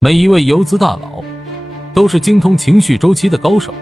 每一位游资大佬都是精通情绪周期的高手，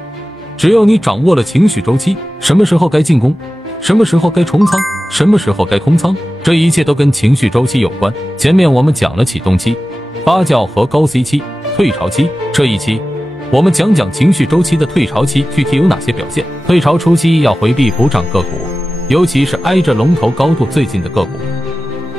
只要你掌握了情绪周期，什么时候该进攻，什么时候该重仓，什么时候该空仓，这一切都跟情绪周期有关。前面我们讲了启动期、发酵和高 C 期、退潮期，这一期我们讲讲情绪周期的退潮期具体有哪些表现。退潮初期要回避补涨个股，尤其是挨着龙头高度最近的个股，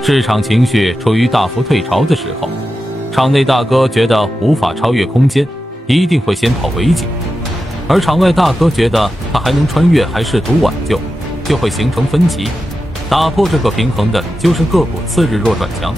市场情绪处于大幅退潮的时候。场内大哥觉得无法超越空间，一定会先跑尾颈；而场外大哥觉得他还能穿越，还试图挽救，就会形成分歧。打破这个平衡的就是个股次日弱转强，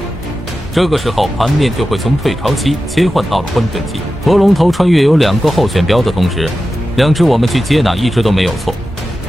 这个时候盘面就会从退潮期切换到了混沌期。和龙头穿越有两个候选标的同时，两只我们去接哪一只都没有错，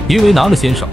因为拿了先手，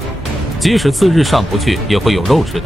即使次日上不去也会有肉吃的。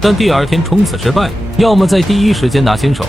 但第二天冲刺失败，要么在第一时间拿先手。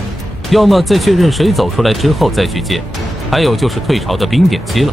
要么在确认谁走出来之后再去接，还有就是退潮的冰点期了。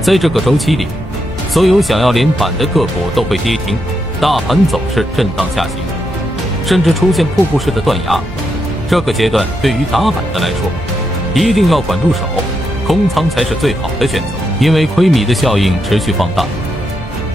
在这个周期里，所有想要连板的个股都会跌停，大盘走势震荡下行，甚至出现瀑布式的断崖。这个阶段对于打板的来说，一定要管住手，空仓才是最好的选择，因为亏米的效应持续放大。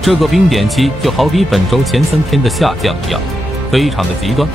这个冰点期就好比本周前三天的下降一样，非常的极端。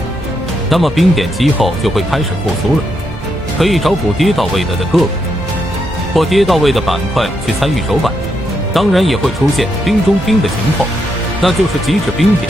那么冰点期后就会开始复苏了，可以找补跌到位的的个股或跌到位的板块去参与首板，当然也会出现冰中冰的情况，那就是极致冰点。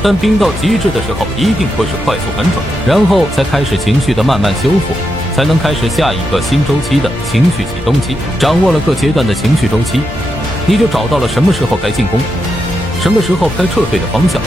但冰到极致的时候，一定会是快速反转，然后才开始情绪的慢慢修复，才能开始下一个新周期的情绪启动期。掌握了各阶段的情绪周期，你就找到了什么时候该进攻，什么时候该撤退的方向。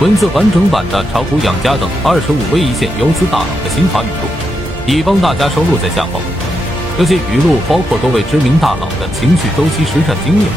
文字完整版的炒股养家等二十五位一线游资大佬的心法语录，已帮大家收录在下方。这些语录包括多位知名大佬的情绪周期实战经验，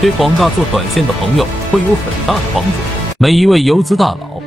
对广大做短线的朋友会有很大的帮助。每一位游资大佬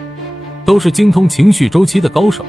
都是精通情绪周期的高手，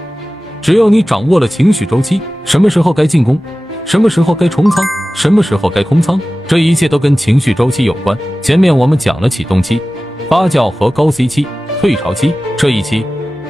只要你掌握了情绪周期，什么时候该进攻，什么时候该重仓，什么时候该空仓，这一切都跟情绪周期有关。前面我们讲了启动期、发酵和高 C 期。退潮期这一期，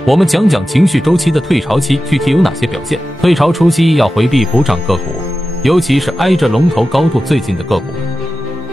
我们讲讲情绪周期的退潮期具体有哪些表现。退潮初期要回避补涨个股，尤其是挨着龙头高度最近的个股，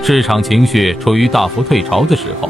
市场情绪处于大幅退潮的时候，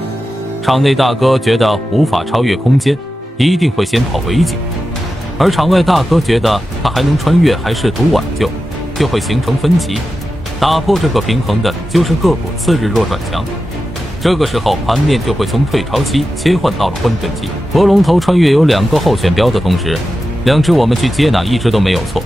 场内大哥觉得无法超越空间，一定会先跑尾颈；而场外大哥觉得他还能穿越，还试图挽救，就会形成分歧。打破这个平衡的就是个股次日弱转强。这个时候盘面就会从退潮期切换到了混沌期。和龙头穿越有两个候选标的同时，两只我们去接哪一只都没有错，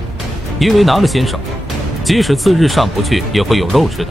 因为拿了先手，即使次日上不去也会有肉吃的。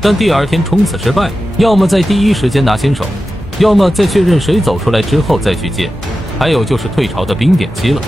但第二天冲刺失败，要么在第一时间拿先手，要么在确认谁走出来之后再去接，还有就是退潮的冰点期了。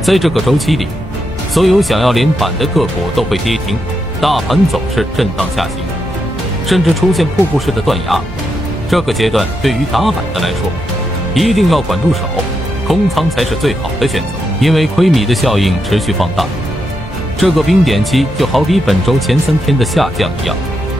在这个周期里，所有想要连板的个股都会跌停，大盘走势震荡下行，甚至出现瀑布式的断崖。这个阶段对于打板的来说，一定要管住手，空仓才是最好的选择，因为亏米的效应持续放大。这个冰点期就好比本周前三天的下降一样，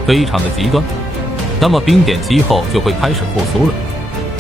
非常的极端。那么冰点期后就会开始复苏了，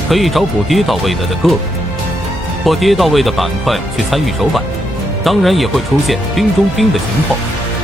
可以找补跌到位的个股或跌到位的板块去参与首板，当然也会出现冰中冰的情况，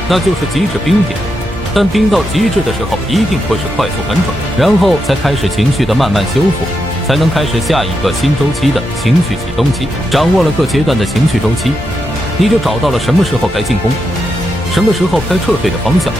那就是极致冰点。但冰到极致的时候，一定会是快速反转，然后才开始情绪的慢慢修复，才能开始下一个新周期的情绪启动期。掌握了各阶段的情绪周期，你就找到了什么时候该进攻，什么时候该撤退的方向。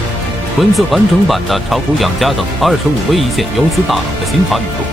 文字完整版的炒股养家等二十五位一线游资大佬的心法语录，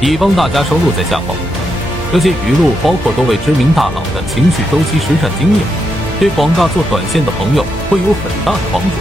已帮大家收录在下方。这些语录包括多位知名大佬的情绪周期实战经验，对广大做短线的朋友会有很大的帮助。